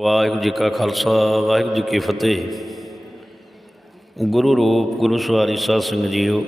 ਵਾਹਿਗੁਰੂ ਜੀ ਕਾ ਖਾਲਸਾ, ਵਾਹਿਗੁਰੂ ਜੀ ਕੀ ਫਤਿਹ। ਗੁਰੂ ਰੂਪ ਗੁਰੂ ਸਵਾਰੀ ਸਾਧ ਸੰਗਤ ਜੀਓ,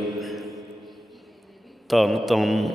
ਧੰਨ ਧੰਨ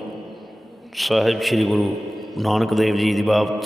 ਸਾਹਿਬ ਸ੍ਰੀ ਗੁਰੂ ਨਾਨਕ ਦੇਵ ਜੀ ਦੀ ਬਾਬਤ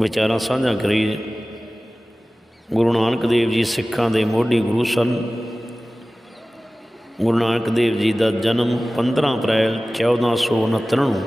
ਵਿਚਾਰਾਂ ਸਾਂਝਾ ਕਰੀਏ ਗੁਰੂ ਨਾਨਕ ਦੇਵ ਜੀ ਸਿੱਖਾਂ ਦੇ ਮੋਢੀ ਗੁਰੂ ਸਨ। ਗੁਰੂ ਨਾਨਕ ਦੇਵ ਜੀ ਦਾ ਜਨਮ 15 ਅਪ੍ਰੈਲ 1469 ਨੂੰ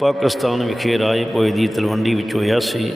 ਪਾਕਿਸਤਾਨ ਵਿਖੇ ਰਾਏ ਭੋਏ ਦੀ ਤਲਵੰਡੀ ਵਿੱਚ ਹੋਇਆ ਸੀ।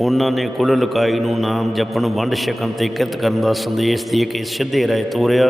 ਉਹਨਾਂ ਨੇ ਕੁੱਲ ਲੁਕਾਈ ਨੂੰ ਨਾਮ ਜਪਣ, ਵੰਡ ਛਕਣ ਤੇ ਕਿਰਤ ਕਰਨ ਦਾ ਸੰਦੇਸ਼ ਦੇ ਕੇ ਸਿੱਧੇ ਰਾਏ ਤੋਰਿਆ।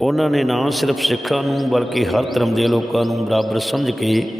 ਉਹਨਾਂ ਨੇ ਨਾ ਸਿਰਫ ਸਿੱਖਾਂ ਨੂੰ, ਬਲਕਿ ਹਰ ਧਰਮ ਦੇ ਲੋਕਾਂ ਨੂੰ ਬਰਾਬਰ ਸਮਝ ਕੇ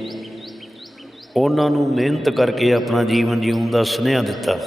ਉਹਨਾਂ ਨੂੰ ਮਿਹਨਤ ਕਰਕੇ ਆਪਣਾ ਜੀਵਨ ਜਿਉਣ ਦਾ ਸੁਨੇਹਾ ਦਿੱਤਾ।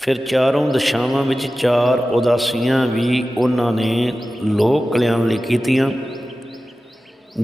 ਫਿਰ ਚਾਰੋਂ ਦਿਸ਼ਾਵਾਂ ਵਿੱਚ ਚਾਰ ਉਦਾਸੀਆਂ ਵੀ ਉਹਨਾਂ ਨੇ ਲੋਕ ਕਲਿਆਣ ਲਈ ਕੀਤੀਆਂ।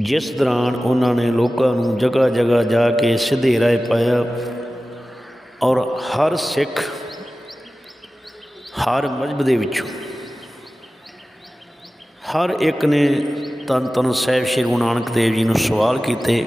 ਜਿਸ ਦੌਰਾਨ ਉਹਨਾਂ ਨੇ ਲੋਕਾਂ ਨੂੰ ਜਗ੍ਹਾ ਜਗ੍ਹਾ ਜਾ ਕੇ ਸਿੱਧੇ ਰਾਹ ਪਾਇਆ ਔਰ ਹਰ ਸਿੱਖ ਹਰ ਮਜ਼ਹਬ ਦੇ ਵਿੱਚੋਂ ਹਰ ਇੱਕ ਨੇ ਤਨ ਤਨ ਸਾਹਿਬ ਸ਼੍ਰੀ ਗੁਰੂ ਨਾਨਕ ਦੇਵ ਜੀ ਨੂੰ ਸਵਾਲ ਕੀਤੇ,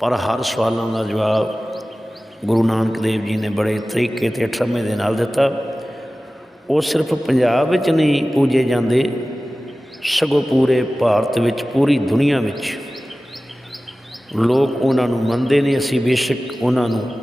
ਪਰ ਹਰ ਸਵਾਲਾਂ ਦਾ ਜਵਾਬ ਗੁਰੂ ਨਾਨਕ ਦੇਵ ਜੀ ਨੇ ਬੜੇ ਤਰੀਕੇ ਤੇ ਠਰਮੇ ਦੇ ਨਾਲ ਦਿੱਤਾ। ਉਹ ਸਿਰਫ ਪੰਜਾਬ ਵਿੱਚ ਨਹੀਂ ਪੂਜੇ ਜਾਂਦੇ ਸਗੋਂ ਪੂਰੇ ਭਾਰਤ ਵਿੱਚ, ਪੂਰੀ ਦੁਨੀਆ ਵਿੱਚ ਲੋਕ ਉਹਨਾਂ ਨੂੰ ਮੰਨਦੇ ਨੇ। ਅਸੀਂ ਬੇਸ਼ੱਕ ਉਹਨਾਂ ਨੂੰ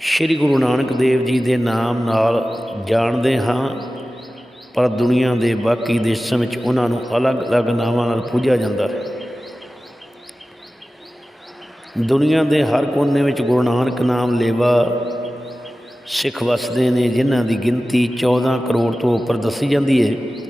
ਸ੍ਰੀ ਗੁਰੂ ਨਾਨਕ ਦੇਵ ਜੀ ਦੇ ਨਾਮ ਨਾਲ ਜਾਣਦੇ ਹਾਂ, ਪਰ ਦੁਨੀਆ ਦੇ ਬਾਕੀ ਦੇਸ਼ਾਂ ਵਿੱਚ ਉਹਨਾਂ ਨੂੰ ਅਲੱਗ-ਅਲੱਗ ਨਾਵਾਂ ਨਾਲ ਪੂਜਿਆ ਜਾਂਦਾ ਹੈ। ਦੁਨੀਆ ਦੇ ਹਰ ਕੋਨੇ ਵਿੱਚ ਗੁਰੂ ਨਾਨਕ ਨਾਮ ਲੇਵਾ ਸਿੱਖ ਵਸਦੇ ਨੇ, ਜਿਨ੍ਹਾਂ ਦੀ ਗਿਣਤੀ 14 ਕਰੋੜ ਤੋਂ ਉੱਪਰ ਦੱਸੀ ਜਾਂਦੀ ਹੈ।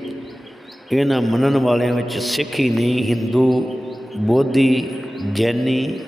ਇਹਨਾਂ ਮੰਨਣ ਵਾਲਿਆਂ ਵਿੱਚ ਸਿੱਖ ਹੀ ਨਹੀਂ, ਹਿੰਦੂ, ਬੋਧੀ, ਜੈਨੀ,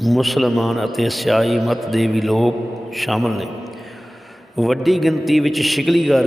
ਮੁਸਲਮਾਨ ਅਤੇ ਸਿਆਈ ਮਤ ਦੇ ਵੀ ਲੋਕ ਸ਼ਾਮਲ ਨੇ। ਵੱਡੀ ਗਿਣਤੀ ਵਿੱਚ ਸ਼ਿਕਲੀਗਰ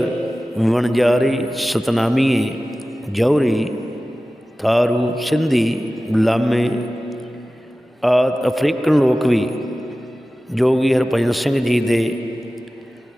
ਵਣਜਾਰੀ ਸਤਨਾਮੀਏ ਜੌਹਰੀ, ਥਾਰੂ, ਸਿੰਧੀ, ਲਾਮੇ ਆਦ ਅਫਰੀਕਨ ਲੋਕ ਵੀ ਜੋਗੀ ਹਰਭਜਨ ਸਿੰਘ ਜੀ ਦੇ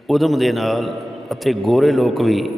ਉਦਮ ਦੇ ਨਾਲ ਅਤੇ ਗੋਰੇ ਲੋਕ ਵੀ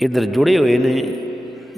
ਇੱਧਰ ਜੁੜੇ ਹੋਏ ਨੇ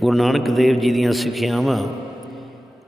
ਗੁਰੂ ਨਾਨਕ ਦੇਵ ਜੀ ਦੀਆਂ ਸਿੱਖਿਆਵਾਂ,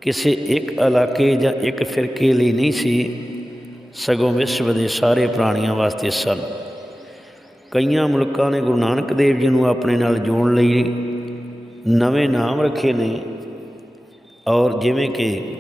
ਕਿਸੇ ਇੱਕ ਇਲਾਕੇ ਜਾਂ ਇੱਕ ਫਿਰਕੇ ਲਈ ਨਹੀਂ ਸੀ, ਸਗੋਂ ਵਿਸ਼ਵ ਦੇ ਸਾਰੇ ਪ੍ਰਾਣੀਆਂ ਵਾਸਤੇ ਸਨ। ਕਈਆਂ ਮੁਲਕਾਂ ਨੇ ਗੁਰੂ ਨਾਨਕ ਦੇਵ ਜੀ ਨੂੰ ਆਪਣੇ ਨਾਲ ਜੋੜਨ ਲਈ ਨਵੇਂ ਨਾਮ ਰੱਖੇ ਨੇ ਔਰ ਜਿਵੇਂ ਕਿ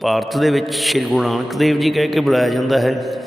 ਭਾਰਤ ਦੇ ਵਿੱਚ ਸ੍ਰੀ ਗੁਰੂ ਨਾਨਕ ਦੇਵ ਜੀ ਕਹਿ ਕੇ ਬੁਲਾਇਆ ਜਾਂਦਾ ਹੈ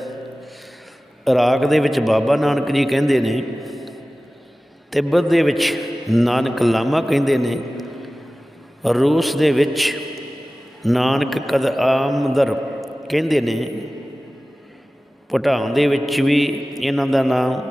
ਇਰਾਕ ਦੇ ਵਿੱਚ ਬਾਬਾ ਨਾਨਕ ਜੀ ਕਹਿੰਦੇ ਨੇ ਤਿੱਬਤ ਦੇ ਵਿੱਚ ਨਾਨਕ ਲਾਮਾ ਕਹਿੰਦੇ ਨੇ, ਰੂਸ ਦੇ ਵਿੱਚ ਨਾਨਕ ਕਦ ਆਮਦਰ ਕਹਿੰਦੇ ਨੇ, ਭੂਟਾਨ ਦੇ ਵਿੱਚ ਵੀ ਇਹਨਾਂ ਦਾ ਨਾਮ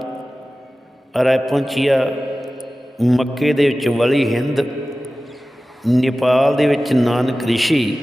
ਰੈਪੋਂਚੀਆ, ਮੱਕੇ ਦੇ ਵਿੱਚ ਵਲੀ ਹਿੰਦ, ਨੇਪਾਲ ਦੇ ਵਿੱਚ ਨਾਨਕ ਰਿਸ਼ੀ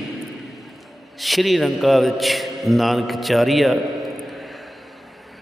ਸ਼੍ਰੀ ਲੰਕਾ ਵਿੱਚ ਨਾਨਕ ਚਾਰੀਆ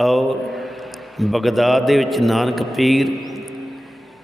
ਔਰ ਬਗਦਾਦ ਦੇ ਵਿੱਚ ਨਾਨਕ ਪੀਰ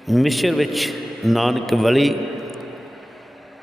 ਮਿਸਰ ਵਿੱਚ ਨਾਨਕ ਵਲੀ,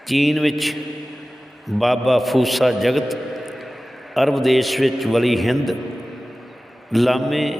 ਚੀਨ ਵਿੱਚ ਬਾਬਾ ਫੂਸਾ ਜਗਤ, ਅਰਬ ਦੇਸ਼ ਵਿੱਚ ਵਲੀ ਹਿੰਦ, ਲਾਮੇ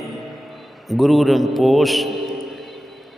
ਗੁਰੂ ਰੰਪੋਸ਼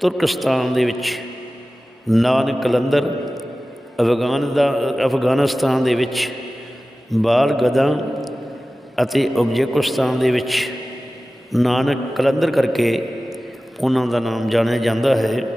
ਤੁਰਕਸਤਾਨ ਦੇ ਵਿੱਚ ਨਾਨਕ ਕਲੰਦਰ ਅਫਗਾਨ ਦਾ ਅਫਗਾਨਿਸਤਾਨ ਦੇ ਵਿੱਚ ਬਾਲ ਗਦਾ ਅਤੇ ਉਜ਼ਬੇਕਿਸਤਾਨ ਦੇ ਵਿੱਚ ਨਾਨਕ ਕਲੰਦਰ ਕਰਕੇ ਉਹਨਾਂ ਦਾ ਨਾਮ ਜਾਣਿਆ ਜਾਂਦਾ ਹੈ।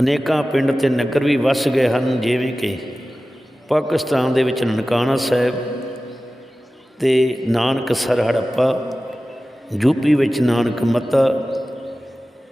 ਅਨੇਕਾਂ ਪਿੰਡ ਤੇ ਨਗਰ ਵੀ ਵਸ ਗਏ ਹਨ, ਜਿਵੇਂ ਕਿ ਪਾਕਿਸਤਾਨ ਦੇ ਵਿੱਚ ਨਨਕਾਣਾ ਸਾਹਿਬ ਤੇ ਨਾਨਕ ਸਰ ਹੜੱਪਾ ਯੂਪੀ ਵਿੱਚ ਨਾਨਕ ਮਤਾ,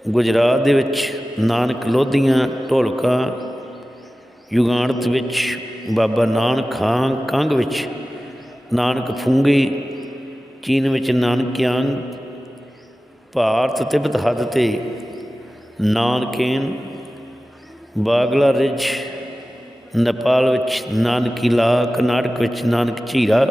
ਗੁਜਰਾਤ ਦੇ ਵਿੱਚ ਨਾਨਕ ਲੋਧੀਆਂ, ਢੋਲਕਾ ਯੁਗਾਨਤ ਵਿੱਚ ਬਾਬਾ ਨਾਨਕ ਖਾਂ, ਕੰਗ ਵਿੱਚ ਨਾਨਕ ਫੁੰਗੀ, ਚੀਨ ਵਿੱਚ ਨਾਨਕਿਆਂਗ ਭਾਰਤ ਤਿੱਬਤ ਹੱਦ ਤੇ ਨਾਨਕੇਨ ਬਾਗਲਾ ਰਿਜ, ਨੇਪਾਲ ਵਿੱਚ ਨਾਨਕੀਲਾ ਕਰਨਾਟਕ ਵਿੱਚ ਨਾਨਕ ਝੀਰਾ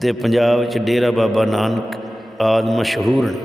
ਤੇ ਪੰਜਾਬ ਵਿੱਚ ਡੇਰਾ ਬਾਬਾ ਨਾਨਕ ਆਦ ਮਸ਼ਹੂਰ ਨੇ।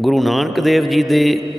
ਗੁਰੂ ਨਾਨਕ ਦੇਵ ਜੀ ਦੇ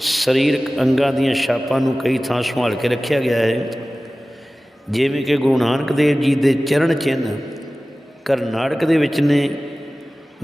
ਸਰੀਰਕ ਅੰਗਾਂ ਦੀਆਂ ਛਾਪਾਂ ਨੂੰ ਕਈ ਥਾਂ ਸੰਭਾਲ ਕੇ ਰੱਖਿਆ ਗਿਆ ਹੈ। ਜਿਵੇਂ ਕਿ ਗੁਰੂ ਨਾਨਕ ਦੇਵ ਜੀ ਦੇ ਚਰਨ ਚਿੰਨ੍ਹ ਕਰਨਾਟਕ ਦੇ ਵਿੱਚ ਨੇ,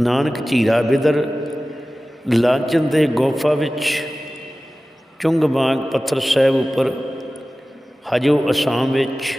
ਨਾਨਕ ਝੀਰਾ ਬਿਦਰ, ਲਾਂਚਨ ਦੇ ਗੋਫਾ ਵਿੱਚ ਚੁੰਗਬਾਗ ਪੱਥਰ ਸਾਹਿਬ ਉੱਪਰ ਹਜੋ ਅਸਾਮ ਵਿੱਚ,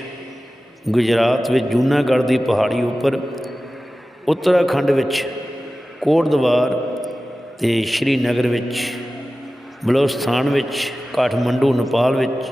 ਗੁਜਰਾਤ ਵਿੱਚ, ਜੂਨਾਗੜ੍ਹ ਦੀ ਪਹਾੜੀ ਉੱਪਰ, ਉੱਤਰਾਖੰਡ ਵਿੱਚ, ਕੋਟਦਵਾਰ ਤੇ ਸ਼੍ਰੀਨਗਰ ਵਿੱਚ, ਬਲੋਸਥਾਨ ਵਿੱਚ, ਕਾਠਮੰਡੂ, ਨੇਪਾਲ ਵਿੱਚ,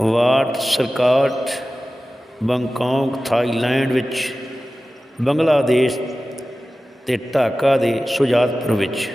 ਵਾਟ, ਸਰਕਾਟ, ਬੰਕਾਕ, ਥਾਈਲੈਂਡ ਵਿੱਚ, ਬੰਗਲਾਦੇਸ਼ ਤੇ ਢਾਕਾ ਦੇ ਸੁਜਾਤਪੁਰ ਵਿੱਚ।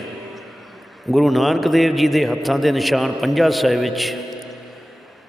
ਗੁਰੂ ਨਾਨਕ ਦੇਵ ਜੀ ਦੇ ਹੱਥਾਂ ਦੇ ਨਿਸ਼ਾਨ ਪੰਜਾ ਸਾਹਿਬ ਵਿੱਚ,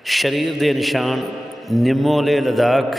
ਸਰੀਰ ਦੇ ਨਿਸ਼ਾਨ ਨਿਮੋਲੇ ਲਦਾਖ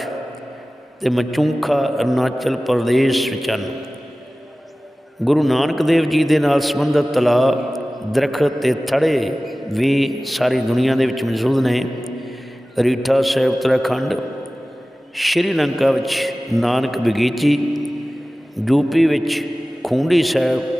ਤੇ ਮਚੂੰਖਾ ਅਰੁਣਾਚਲ ਪ੍ਰਦੇਸ਼ ਵਿੱਚ ਹਨ। ਗੁਰੂ ਨਾਨਕ ਦੇਵ ਜੀ ਦੇ ਨਾਲ ਸੰਬੰਧਿਤ ਤਲਾਅ, ਦਰਖਤ ਤੇ ਥੜੇ ਵੀ ਸਾਰੀ ਦੁਨੀਆ ਦੇ ਵਿੱਚ ਮੌਜੂਦ ਨੇ। ਰੀਠਾ ਸਾਹਿਬ ਉੱਤਰਾਖੰਡ ਸ਼੍ਰੀਲੰਕਾ ਵਿੱਚ ਨਾਨਕ ਬਗੀਚੀ ਯੂਪੀ ਵਿੱਚ ਖੂੰਡੀ ਸਾਹਿਬ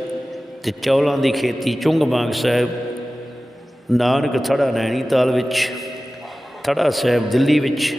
ਤੇ ਚੌਲਾਂ ਦੀ ਖੇਤੀ ਚੁੰਗ ਚੁੰਗਬਾਗ ਸਾਹਿਬ, ਨਾਨਕ ਥੜਾ ਨੈਣੀਤਾਲ ਵਿੱਚ, ਥੜਾ ਸਾਹਿਬ ਦਿੱਲੀ ਵਿੱਚ,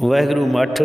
ਵਾਹਿਗੁਰੂ ਮੱਠ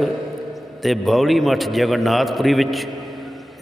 ਤੇ ਬੌਲੀ ਮੱਠ ਜਗਨਨਾਥਪੁਰੀ ਵਿੱਚ,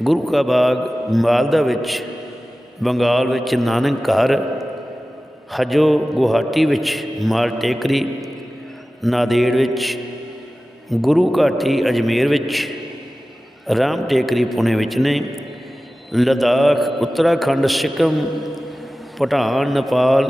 ਗੁਰੂ ਕਾ ਬਾਗ ਮਾਲਦਾ ਵਿੱਚ, ਬੰਗਾਲ ਵਿੱਚ ਨਾਨਕ ਘਰ, ਹਜੋ ਗੁਹਾਟੀ ਵਿੱਚ ਮਾਲ ਟੇਕਰੀ, ਨਾਦੇੜ ਵਿੱਚ ਗੁਰੂ ਘਾਟੀ ਅਜਮੇਰ ਵਿੱਚ, ਰਾਮ ਟੇਕਰੀ ਪੁਣੇ ਵਿੱਚ ਨੇ। ਲਦਾਖ ਉੱਤਰਾਖੰਡ ਸਿੱਕਮ ਭੂਟਾਨ ਨੇਪਾਲ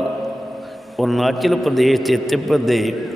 ਅਰੁਣਾਚਲ ਪ੍ਰਦੇਸ਼ ਤੇ ਤਿੱਬਤ ਦੇ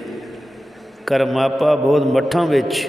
ਕਰਮਾਪਾ ਬੋਧ ਮੱਠਾਂ ਵਿੱਚ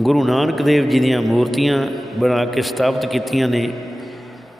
ਗੁਰੂ ਨਾਨਕ ਦੇਵ ਜੀ ਦੀਆਂ ਮੂਰਤੀਆਂ ਬਣਾ ਕੇ ਸਥਾਪਿਤ ਕੀਤੀਆਂ ਨੇ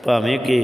ਭਾਵੇਂ ਕਿ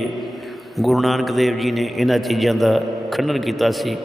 ਗੁਰੂ ਨਾਨਕ ਦੇਵ ਜੀ ਨੇ ਇਹਨਾਂ ਚੀਜ਼ਾਂ ਦਾ ਖੰਡਨ ਕੀਤਾ ਸੀ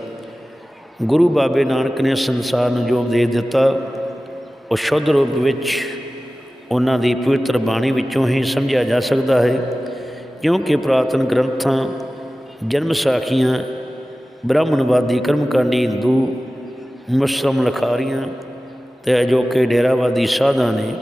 ਗੁਰੂ ਬਾਬੇ ਨਾਨਕ ਨੇ ਸੰਸਾਰ ਨੂੰ ਜੋ ਉਪਦੇਸ਼ ਦਿੱਤਾ ਉਹ ਸ਼ੁੱਧ ਰੂਪ ਵਿੱਚ ਉਹਨਾਂ ਦੀ ਪਵਿੱਤਰ ਬਾਣੀ ਵਿੱਚੋਂ ਹੀ ਸਮਝਿਆ ਜਾ ਸਕਦਾ ਹੈ। ਕਿਉਂਕਿ ਪ੍ਰਾਤਨ ਗ੍ਰੰਥਾਂ, ਜਨਮ ਸਾਖੀਆਂ, ਬ੍ਰਾਹਮਣਵਾਦੀ ਕਰਮਕਾਂਡੀ, ਹਿੰਦੂ, ਮੁਸਲਮ ਲਖਾਰੀਆਂ ਤੇ ਅਜੋਕੇ ਡੇਰਾਵਾਦੀ ਸਾਧਾਂ ਨੇ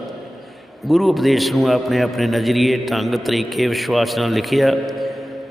ਗੁਰੂ ਉਪਦੇਸ਼ ਨੂੰ ਆਪਣੇ ਆਪਣੇ ਨਜ਼ਰੀਏ, ਢੰਗ, ਤਰੀਕੇ, ਵਿਸ਼ਵਾਸ ਨਾਲ ਲਿਖਿਆ,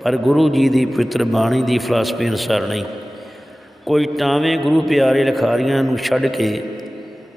ਪਰ ਗੁਰੂ ਜੀ ਦੀ ਪਵਿੱਤਰ ਬਾਣੀ ਦੀ ਫਲਸਫੇ ਅਨੁਸਾਰ ਨਹੀਂ। ਕੋਈ ਟਾਵੇਂ ਗੁਰੂ ਪਿਆਰੇ ਲਖਾਰੀਆਂ ਨੂੰ ਛੱਡ ਕੇ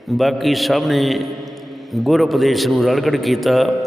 ਬਾਕੀ ਸਭ ਨੇ ਗੁਰ ਉਪਦੇਸ਼ ਨੂੰ ਰਲਗੜ ਕੀਤਾ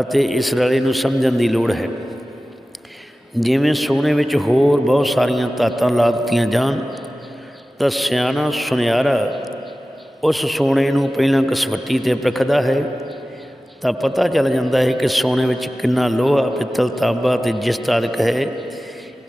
ਅਤੇ ਇਸ ਰਲੇ ਨੂੰ ਸਮਝਣ ਦੀ ਲੋੜ ਹੈ। ਜਿਵੇਂ ਸੋਨੇ ਵਿੱਚ ਹੋਰ ਬਹੁਤ ਸਾਰੀਆਂ ਤਾਤਾਂ ਲਾ ਦਿੱਤੀਆਂ ਜਾਣ, ਤਾਂ ਸਿਆਣਾ ਸੁਨਿਆਰਾ ਉਸ ਸੋਨੇ ਨੂੰ ਪਹਿਲਾਂ ਕਸਵੱਟੀ ਤੇ ਪ੍ਰਖਦਾ ਹੈ, ਤਾਂ ਪਤਾ ਚੱਲ ਜਾਂਦਾ ਹੈ ਕਿ ਸੋਨੇ ਵਿੱਚ ਕਿੰਨਾ ਲੋਹਾ, ਪਿੱਤਲ, ਤਾਂਬਾ ਤੇ ਜਿਸ ਤਾਦਕ ਹੈ।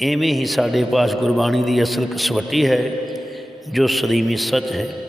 ਐਵੇਂ ਹੀ ਸਾਡੇ ਪਾਸ ਗੁਰਬਾਣੀ ਦੀ ਅਸਲ ਕਸਵੱਟੀ ਹੈ, ਜੋ ਸਦੀਮੀ ਸੱਚ ਹੈ।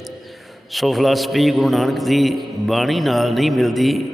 ਸੋ ਫਲਸਫੀ ਗੁਰੂ ਨਾਨਕ ਦੀ ਬਾਣੀ ਨਾਲ ਨਹੀਂ ਮਿਲਦੀ,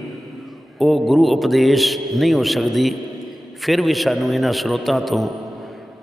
ਉਹ ਗੁਰੂ ਉਪਦੇਸ਼ ਨਹੀਂ ਹੋ ਸਕਦੀ। ਫਿਰ ਵੀ ਸਾਨੂੰ ਇਹਨਾਂ ਸਰੋਤਾਂ ਤੋਂ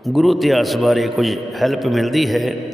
ਗੁਰੂ ਇਤਿਹਾਸ ਬਾਰੇ ਕੁਝ ਹੈਲਪ ਮਿਲਦੀ ਹੈ,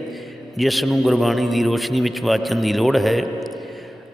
ਜਿਸ ਨੂੰ ਗੁਰਬਾਣੀ ਦੀ ਰੋਸ਼ਨੀ ਵਿੱਚ ਵਾਚਣ ਦੀ ਲੋੜ ਹੈ।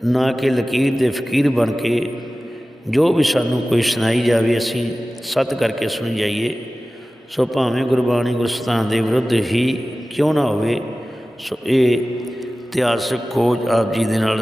ਨਾ ਕਿ ਲਕੀਰ ਤੇ ਫਕੀਰ ਬਣ ਕੇ ਜੋ ਵੀ ਸਾਨੂੰ ਕੋਈ ਸੁਣਾਈ ਜਾਵੇ, ਅਸੀਂ ਸਤ ਕਰਕੇ ਸੁਣ ਜਾਈਏ। ਸੋ ਭਾਵੇਂ ਗੁਰਬਾਣੀ ਗੁਰਸਤਾਨ ਦੇ ਵਿਰੁੱਧ ਹੀ ਕਿਉਂ ਨਾ ਹੋਵੇ, ਸੋ ਇਹ ਇਤਿਹਾਸਕ ਖੋਜ ਆਪ ਜੀ ਦੇ ਨਾਲ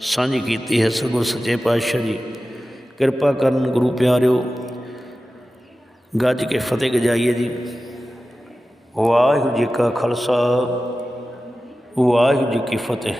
ਸਾਂਝੀ ਕੀਤੀ ਹੈ। ਸਤਿਗੁਰ ਸੱਚੇ ਪਾਤਸ਼ਾਹ ਜੀ, ਕਿਰਪਾ ਕਰਨ ਗੁਰੂ ਪਿਆਰਿਓ, ਗੱਜ ਕੇ ਫਤਿਹ ਗਜਾਈਏ ਜੀ। ਵਾਹਿਗੁਰੂ ਜੀ ਕਾ ਖਾਲਸਾ, ਵਾਹਿਗੁਰੂ ਜੀ ਕੀ ਫਤਿਹ।